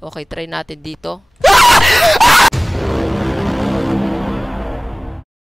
Okay, try natin dito.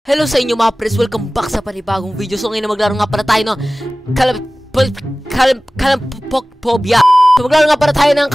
Hello sa inyo mga pres, welcome back sa panibagong video. So ngayon maglaro nga pala tayo ng kalam... po- kalam... kalampokphobia. So maglaro nga pala tayo ng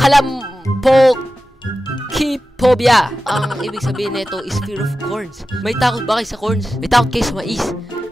kalampokphobia. Ang ibig sabihin nito is fear of corns. May takot ba kayo sa corns? May takot kayo sa mais?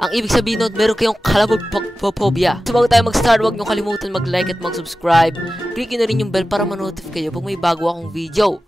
Ang ibig sabihin nun, meron kayong kalampokphobia. So bago tayo mag-start, huwag nyo kalimutan mag-like at mag-subscribe. Click na rin yung bell para ma-notify kayo pag may bago akong video.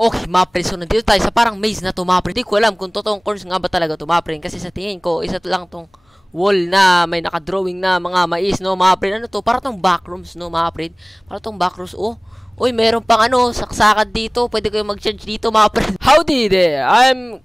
Okay, mga pre, so nandito tayo sa parang maze na to, mga pre. Hindi ko alam kung totoong corns nga ba talaga to, mga pre. Kasi sa tingin ko, isa lang tong wall na may nakadrawing na mga mais, no, mga pre. Ano to? Para tong backrooms, no, mga pre. Para tong backrooms, oh. Uy, meron pang ano, saksakan dito. Pwede kayo mag-charge dito, mga pre. Howdy there, I'm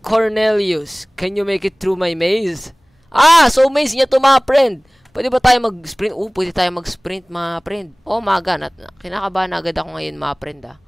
Cornelius. Can you make it through my maze? Ah, so maze niya to, mga friend. Pwede ba tayo mag-sprint? Oh, pwede tayo mag-sprint, mga friend. Oh, maga. Kinakabahan agad ako ngayon, mga friend, ah.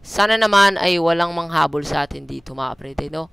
Sana naman ay walang manghabol sa atin dito mga prede, no?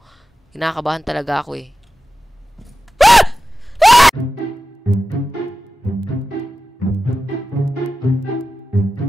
Kinakabahan talaga ako eh.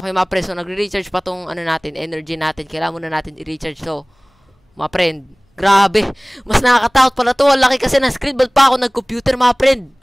Okay mga pre, so nagre-recharge pa tong ano natin, energy natin. Kailangan muna natin i-recharge to. Mga friend, grabe. Mas nakakatakot pala to. Ang laki kasi ng screen. Ba't pa ako nag-computer mga friend?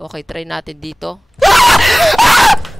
Okay, try natin dito.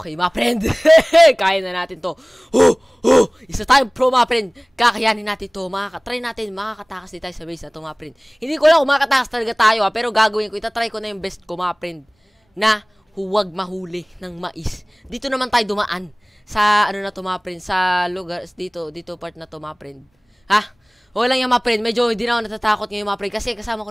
Okay, mga friend. Kaya na natin to. Oh, oh, isa tayong pro, mga friend. Kakayanin natin to. Makaka-try natin. Makakatakas din tayo sa base na to, mga friend. Hindi ko lang makakatakas talaga tayo, ha, pero gagawin ko. Itatry ko na yung best ko, mga friend. Na huwag mahuli ng mais. Dito naman tayo dumaan. Sa, ano na to, mga friend. Sa lugar, dito, dito part na to, mga friend. Ha? Okay lang yan, mga friend. Medyo hindi na ako natatakot ngayon, mga friend. Kasi kasama ko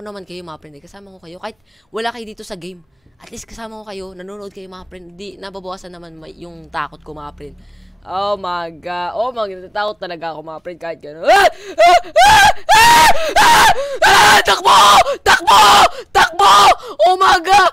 naman kayo, mga friend. Kasama ko kayo. Kahit wala kayo dito sa game. At least kasama ko kayo. Nanonood kayo, mga friend. Di, nababawasan naman yung takot ko, mga friend. Oh my God. Oh my God. Natatakot talaga ako, mga friend. Kahit gano'n. Ah! Ah! Ah! Ah! Ah! Ah! Takbo! Takbo! Takbo! Oh my God!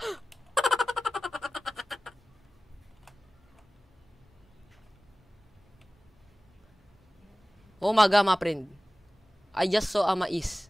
Oh my God, mga friend. I just saw a mais.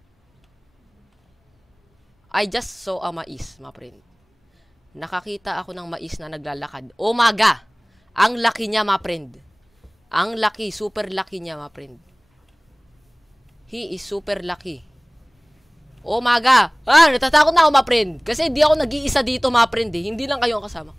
I just saw a mais, mga friend. Nakakita ako ng mais na naglalakad. Oh maga! Ang laki niya, mga friend. Ang laki, super laki niya, mga friend. He is super lucky. Oh maga! Ah, natatakot na ako, mga friend. Kasi hindi ako nag-iisa dito, mga friend. Eh. Hindi lang kayo ang kasama.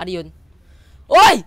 Ano yun? Oy!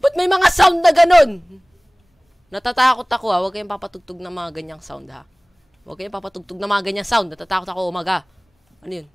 Ba't may mga sound na ganun? Natatakot ako ha. Huwag kayong papatugtog ng mga ganyang sound ha. Huwag kayong papatugtog ng mga ganyang sound. Natatakot ako umaga. Ano yun?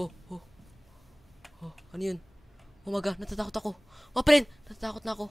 Oh, oh. Oh, ano yun? Umaga, natatakot ako. Mga friend, natatakot na ako.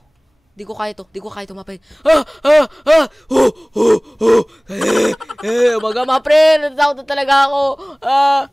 Di ko kaya to. Di ko kaya to, mga friend. Ah! Ah! Ah! Oh! Oh! Oh! Eh! Eh! Umaga, mga friend. Natatakot na talaga ako. Ah!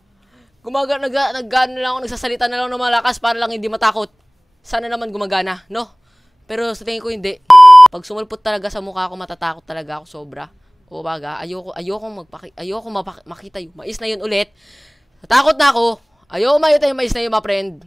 Gumaga, nag, nag, ano lang ako, nagsasalita na lang ng malakas para lang hindi matakot. Sana naman gumagana, no? Pero sa tingin ko hindi. Pag sumulpot talaga sa mukha ko, matatakot talaga ako sobra. O baga, ayoko, ayoko magpaki, ayoko mapaki, makita yung mais na yun ulit. Natakot na ako. Ayoko makita yung mais na yun, my friend.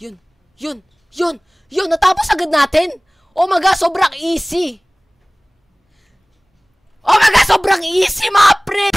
Yun, yun, yun, yun, natapos agad natin. Oh my God, sobrang easy. Oh my God, sobrang easy, mga pre!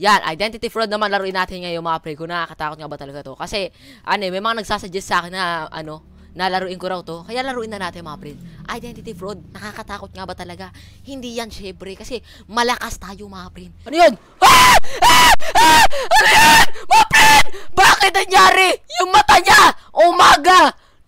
Yan, identity fraud naman laruin natin ngayon, mga pre. Kung nakakatakot nga ba talaga to. Kasi, ano eh, may mga nagsasuggest sa akin na, ano, na laruin ko raw to. Kaya laruin na natin, mga pre. Identity fraud, nakakatakot nga ba talaga? Hindi yan, syempre. Kasi, malakas tayo, mga pre. Ano yun? Ah! Ah! Ah! Ano yan? Mga pre! Bakit nangyari? Yung mata niya! Umaga!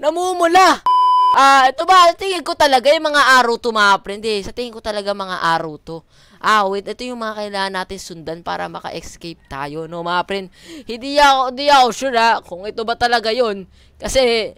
Namumula! Ah, ito ba? Tingin ko talaga yung mga araw to, mga friend. Eh. Sa tingin ko talaga mga araw to. Ah, wait. Ito yung mga kailangan natin sundan para maka-escape tayo, no, mga friend. Hindi ako, hindi ako sure, ha, kung ito ba talaga yun. Kasi,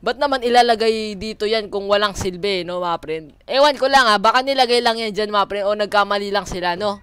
ba't naman ilalagay dito yan kung walang silbi, no, mga friend? Ewan ko lang, ha. Baka nilagay lang yan dyan, mga friend. O nagkamali lang sila, no?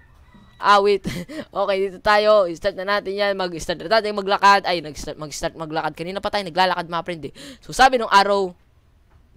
Ah, okay, dito tayo. I-start na natin yan. Mag-start na natin maglakad. Ay, nag-start, mag-start maglakad. Kanina pa tayo naglalakad, mga friend, eh. So, sabi nung araw,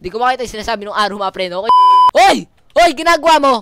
Di ko makita yung sinasabi nung araw, mga pre, okay? Hoy! Hoy! Ginagawa mo!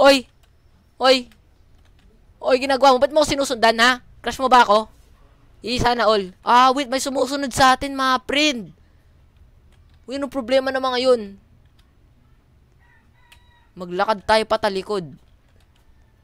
Hoy! Hoy! Hoy, ginagawa mo. Ba't mo sinusundan, ha? Crush mo ba ako? Isa na all. Ah, wait, may sumusunod sa atin, mga friend. Uy, anong problema na mga yun? Maglakad tayo patalikod.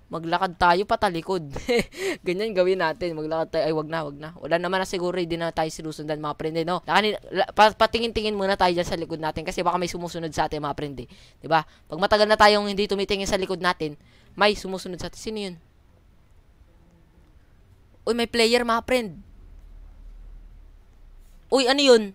Maglakad tayo patalikod. Ganyan gawin natin. Maglakad tayo. Ay, wag na, wag na. Wala naman na siguro, hindi na tayo sinusundan mga prende, no? Lakani, la- pa, patingin-tingin muna tayo dyan sa likod natin kasi baka may sumusunod sa atin mga prende. 'Di ba? Pag matagal na tayong hindi tumitingin sa likod natin, may sumusunod sa atin. Sino yun? Uy, may player mga friend. Uy, ano yun?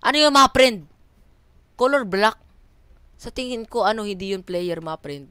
Ano yun mga friend? Color black. Sa tingin ko, ano, hindi yun player mga friend.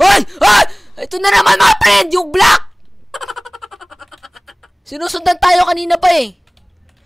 Ay! Ay! Ito na naman mga friend! Yung black! Sinusundan tayo kanina pa eh.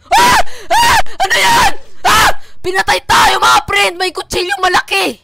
Ah! Ah! Ano yan? Ah! Pinatay tayo mga friend! May kutsilyong malaki!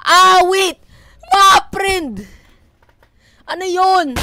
Ah, wait! Mga friend! Ano yun?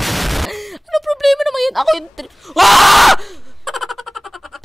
Ano problema naman yun? Ako yung... Ah!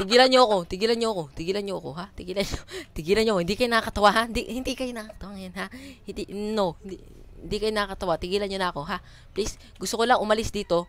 Tigilan niyo ako, tigilan niyo ako, tigilan niyo ako, ha? Tigilan niyo, tigilan niyo. Hindi kayo nakakatawa, ha? Hindi, hindi kayo nakakatawa ngayon, ha? Hindi, no, hindi, hindi kayo nakakatawa. Tigilan niyo na ako, ha? Please, gusto ko lang umalis dito,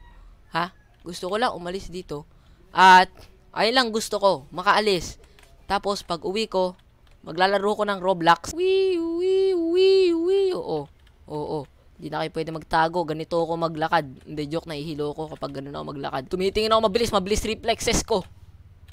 ha? Gusto ko lang umalis dito. At, ayun lang gusto ko, makaalis. Tapos, pag uwi ko, maglalaro ko ng Roblox. Wee, wee, wee, wee. Oo, oo. Hindi na kayo pwede magtago. Ganito ako maglakad. Hindi, joke, nahihilo ko kapag ganun ako maglakad. Tumitingin ako mabilis, mabilis reflexes ko.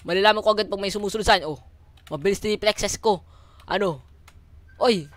Malalaman ko agad pag may sumusunod sa. Oh, mabilis reflexes ko. Ano? Oy!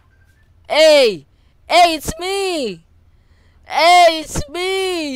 Hey! Hey, it's me! Hey, it's me!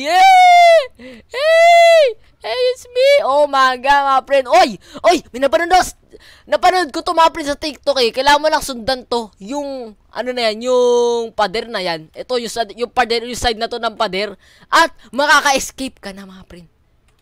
Yeah! Hey! Hey, it's me! Oh my God, mga friend. Oy! Oy! May napanood s- Napanood ko to mga friend sa TikTok eh. Kailangan mo lang sundan to. Yung, ano na yan, yung pader na yan. Ito, yung, yung pader, yung side na to ng pader. At, makaka-escape ka na mga friend.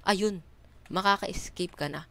Ayun. Makaka-escape ka na.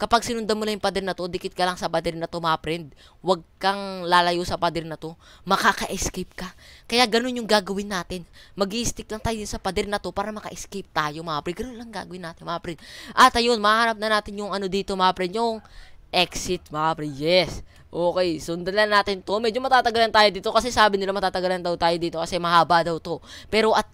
Kapag sinundan mo na yung pader na to, dikit ka lang sa pader na to, mga friend. Huwag kang lalayo sa pader na to. Makaka-escape ka. Kaya ganun yung gagawin natin. mag stick lang tayo sa pader na to para maka-escape tayo, mga friend. Ganun lang gagawin natin, mga friend. At ayun, mahanap na natin yung ano dito, mga friend. Yung exit, mga friend. Yes. Okay, sundan natin to. Medyo matatagalan tayo dito kasi sabi nila matatagalan daw tayo dito kasi mahaba daw to. Pero at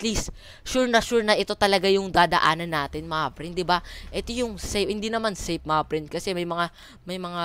least, sure na sure na ito talaga yung dadaanan natin, mga friend, 'di ba? Ito yung safe, hindi naman safe, mga friend, kasi may mga may mga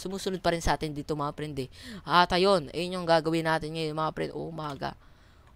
sumusunod pa rin sa atin dito, mga friend. Eh. At ayun, ayun yung gagawin natin ngayon, mga friend. Oh, maga.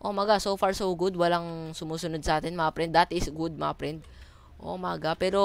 Oh, maga, so far so good. Walang sumusunod sa atin, mga friend. That is good, mga friend. Umaga. Pero,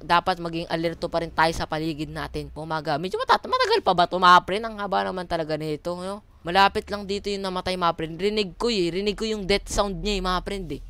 dapat maging alerto pa rin tayo sa paligid natin. Umaga. Medyo matat matagal pa ba ito, mga friend? Ang haba naman talaga nito. No? Malapit lang dito yung namatay, mga friend. Rinig ko eh. Rinig ko yung death sound niya, eh, mga friend eh.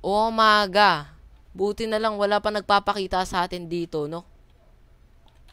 Umaga. Buti na lang wala pa nagpapakita sa atin dito, no?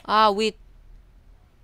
Ah, wait.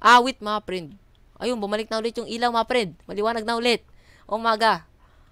Ah, wait, mga friend. Ayun, bumalik na ulit yung ilaw, mga friend. Maliwanag na ulit. Umaga.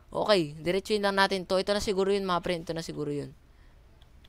Okay, diretsuin lang natin to. Ito na siguro yun, mga friend. Ito na siguro yun.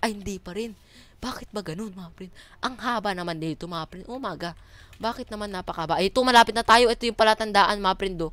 Ay, hindi pa rin. Bakit ba ganun, mga friend? Ang haba naman dito, mga friend. Umaga. Bakit naman napakaba? Ito, malapit na tayo. Ito yung palatandaan, mga friend, do.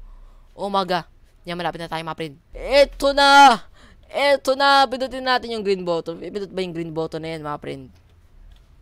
Umaga. Yan, malapit na tayo, mga friend. Ito na! Ito na! Pindutin natin yung green button. Pindutin ba yung green button na yan, mga friend?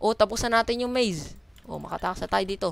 O, tapos na natin yung maze. O, makatakas na tayo dito.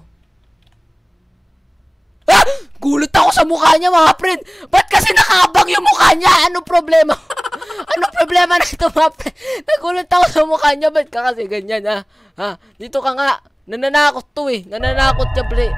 Ah! Gulat ako sa mukha niya, mga friend. Ba't kasi nakabang yung mukha niya? Ano problema? ano problema na ito, mga friend? Nagulat ako sa mukha niya. Ba't ka kasi ganyan, ha? Ha? Dito ka nga. Nananakot to, eh. Nananakot ka, pre.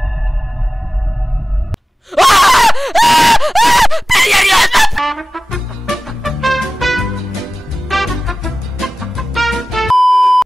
Ah! Ah! Ah! Yan!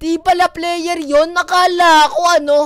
Di pala player yon Nakala ko ano,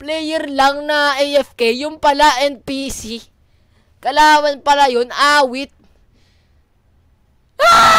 player lang na AFK. Yung pala NPC. Kalaban pala yun, awit.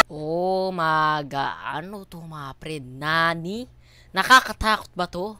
Oh, maga. Ano to, mga pre? Nani? Nakakatakot ba to?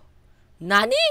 Nani?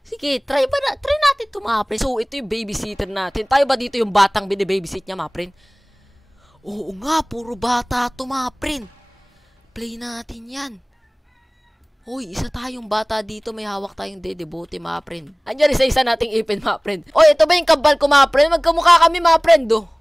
Sige, try ba na, try natin to, mga pre. So, ito yung babysitter natin. Tayo ba dito yung batang binibabysit niya, mga pre? Oo nga, puro bata to, mga pre. Play natin yan. Hoy, isa tayong bata dito, may hawak tayong dedebote, mga friend. Andiyan isa isa nating ipin, mga friend. Hoy, ito ba yung kabal ko, mga friend? Magkamukha kami, mga friend, oh.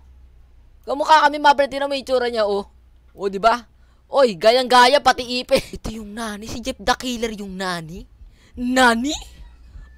Kamukha kami, mga friend. Tingnan mo itsura niya, oh. Oh, di ba? Oy, gayang-gaya, pati ipin. Ito yung nani, si Jeff the Killer yung nani. Nani?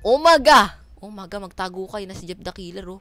Umaga. Umaga, magtago kayo na si Jeff the Killer, oh.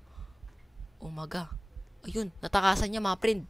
Umaga. Ayun, natakasan niya, mga friend.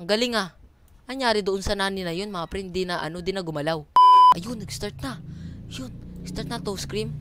Ang galing, ah. Anyari doon sa nani na yun, mga friend, di na, ano, di na gumalaw. Ayun, nag-start na. Yun, start na to, scream.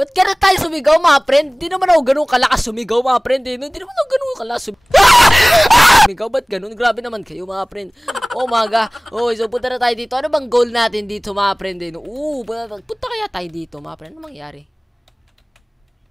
Ba't ganun tayo sumigaw, mga friend? Di naman ako ganun kalakas sumigaw, mga friend. Eh. Di naman ako ganun kalakas sumigaw. sumigaw, ba't ganun? Grabe naman kayo, mga friend. Oh, maga. Oh, so punta na tayo dito. Ano bang goal natin dito, mga friend? Eh? Oo, punta, punta kaya tayo dito, mga friend. Ano mangyari?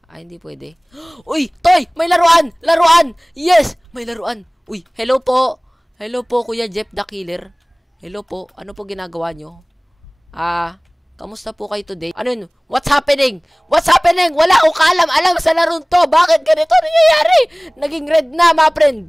Ay, hindi pwede. Uy, Toy! May laruan! Laruan! Yes! May laruan. Uy, hello po. Hello po, Kuya Jeff the Killer. Hello po. Ano po ginagawa nyo? Ah, kamusta po kayo today? Ano yun? What's happening? What's happening? Wala akong kaalam alam sa larong to. Bakit ganito nangyayari? Naging red na, mga friend.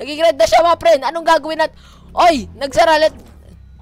Naging red na siya, mga friend. Anong gagawin natin? Oy, nagsara let.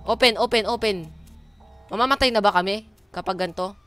Open, open, open. Mamamatay na ba kami kapag ganito?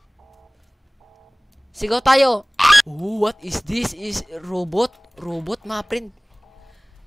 Sigaw tayo. Oh, what is this? Is robot? Robot, mga friend.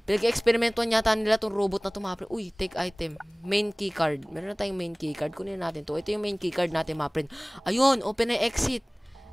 Pinag-experimentuhan yata nila tong robot na to. Uy, take item. Main key card. Meron na tayong main key card. Kunin natin to. Ito yung main key card natin, friend. Ayun, open na exit.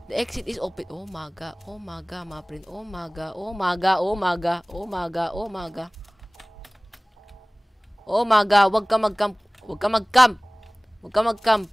The exit is open. Oh, maga. Oh, maga, friend. Oh, maga. Oh, maga. Oh, maga. Oh, maga. Oh, maga. Oh, maga. Huwag ka mag-camp. Huwag ka mag-camp. Huwag ka mag-camp.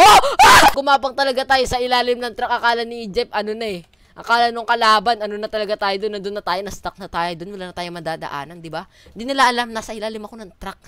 Oh! Ah! Kumapang talaga tayo sa ilalim ng truck. Akala ni Jeff, ano na eh. Akala nung kalaban, ano na talaga tayo doon, nandun na tayo, na-stuck na tayo doon, wala na tayo madadaanan, di ba? Hindi nila alam, nasa ilalim ako ng truck.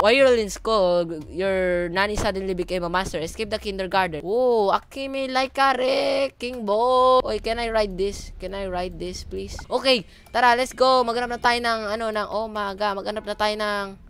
While you're in school, your nanny suddenly became a master. Escape the kindergarten. Oh, Akime Laikare, King Bo. Oy, can I ride this? Can I ride this, please? Okay, tara, let's go. Maghanap na tayo ng, ano, ng, oh my god, maghanap na tayo ng,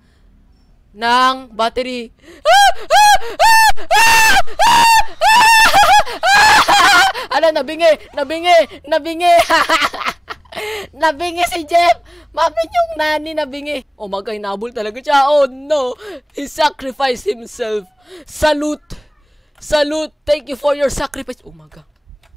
ng battery. Ah! ano, nabingi, nabingi, nabingi. nabingi si Jeff. Mapit yung nani nabingi. Oh, magkainabol talaga siya. Oh, no. He sacrificed himself. Salute. Salute. Thank you for your sacrifice. Oh, maga.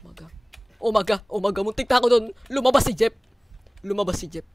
Maga. Oh, maga. Oh, maga. Muntik na ako doon. Lumabas si Jeff. Lumabas si Jeff.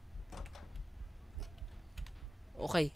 Okay.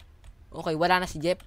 Okay, wala na si Jeff.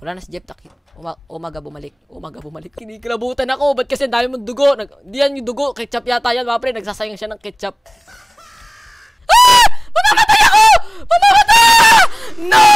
Wala na si Jeff. Takip. Uma umaga bumalik. Umaga bumalik. Kinikilabutan ako. Ba't kasi dami mong dugo? Nag di yan yung dugo. Ketchup yata yan, mga. Nagsasayang siya ng ketchup. Ah! Mamamatay ako! Mamamatay! No!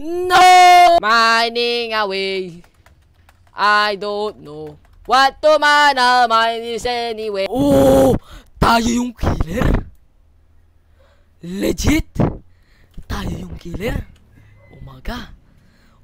No! Mining away. I don't know. What to man mine is anyway. Oh! Tayo yung killer? Legit? Tayo yung killer? Umaga.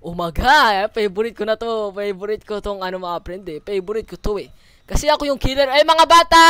Umaga. Eh, favorite ko na to. Favorite ko tong ano mga friend eh. Favorite ko to eh. Kasi ako yung killer. Ay mga bata!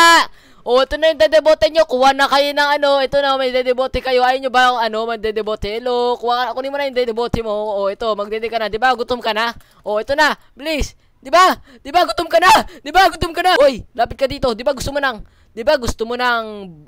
O, ito na yung dedebote nyo. Kuha na kayo ng ano. Ito na, may dedebote kayo. Ayaw nyo ba yung ano, magdedebote? Hello, kuha ka, kunin mo na yung dedebote mo. O, ito, magdede ka na. Di ba, gutom ka na? O, ito na. Please. Di ba? Di ba, gutom ka na? Di ba, gutom ka na? Oy, lapit ka dito. Di ba, gusto mo nang, di ba, gusto mo nang,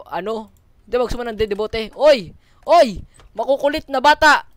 ano? Di ba, gusto mo nang dedebote? Oy! Oy! Makukulit na bata!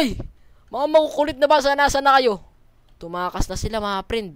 Oy! Mga makukulit na bata, nasa na kayo? Tumakas na sila mga friend.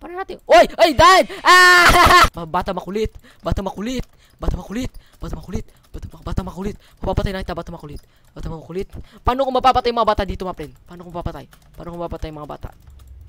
Paano natin? Oy! Ay, dad! Ah! bata makulit. Bata makulit. Bata makulit. Bata makulit. Bata, bata makulit. Mapapatay na kita, bata makulit. Bata makulit. Paano kung mapapatay mga bata dito, mga friend? Paano kung mapapatay? Paano kung mapapatay mga bata?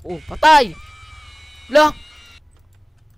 Oh, patay! La!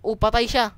Oh, patay siya.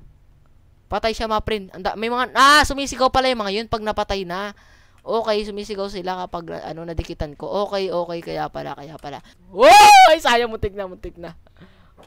Patay siya, mga friend. Anda, may mga, ah, sumisigaw pala yung mga yun pag napatay na. Okay, sumisigaw sila kapag ano nadikitan ko. Okay, okay, kaya pala, kaya pala. Oh! Ay, sayang, muntik na, muntik na.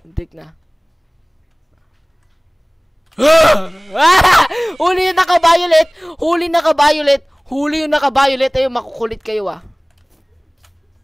Muntik na. Ah! Huli yung naka-violet! Huli naka-violet! Huli yung naka-violet! Ayun, makukulit kayo ah.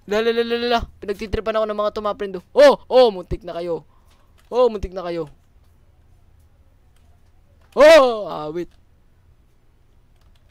Lalalala. Pinagtitripan ako ng mga tumaprendo. Oh! Oh! Muntik na kayo. Oh! Muntik na kayo. Oh! Wait.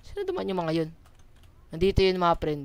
Sino duman yung mga yun? Nandito yun mga friend.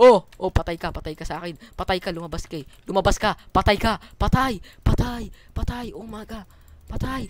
Oh, oh, patay ka, patay ka sa akin. Patay ka, lumabas ka. eh. Lumabas ka, patay ka. Patay, patay, patay. Oh my god. Patay.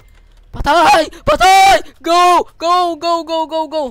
Patay! Patay! Go! Go, go, go, go, go.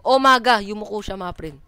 Oh my god, yumuko siya mga friend.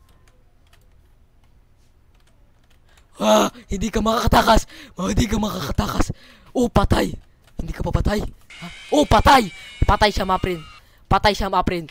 Ah, hindi ka makakatakas. Oh, hindi ka makakatakas. Oh, patay. Hindi ka pa Oh, patay. Patay siya mga friend. Patay siya mga friend.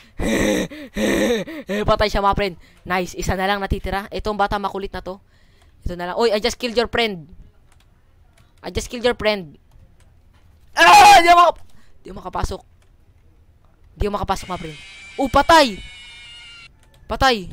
Patay siya mga friend. Nice. Isa na lang natitira. Itong bata makulit na to. Ito na lang. Oy, I just killed your friend. I just killed your friend. Ah! Di ako, di ako makapasok. Di ako makapasok mga friend. Oh, patay. Patay.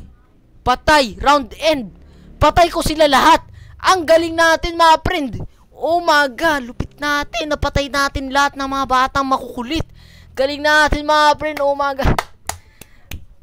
Patay. Round end. Patay ko sila lahat. Ang galing natin, mga friend. Oh my God, lupit natin. Napatay natin lahat ng mga batang makukulit. Galing natin, mga friend. Oh my God.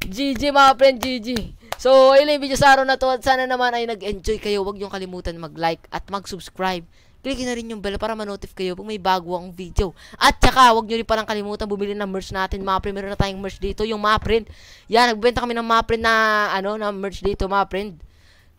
GG, mga friend, GG. So, ayun yung video sa araw na to. At sana naman ay nag-enjoy kayo. Huwag nyo kalimutan mag-like at mag-subscribe. Click na rin yung bell para ma-notify kayo pag may bago akong video. At saka, huwag nyo rin parang kalimutan bumili ng merch natin, mga friend. Meron na tayong merch dito, yung mga friend. Yan, nagbenta kami ng mga friend na, ano, na merch dito, mga friend.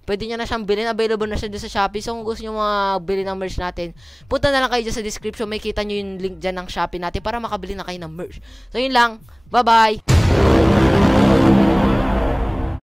Pwede nyo na siyang bilhin. Available na siya dito sa Shopee. So, kung gusto nyo mga bilhin ng merch natin, punta na lang kayo dyan sa description. May kita nyo yung link dyan ng Shopee natin para makabili na kayo ng merch. So, yun lang. Bye-bye!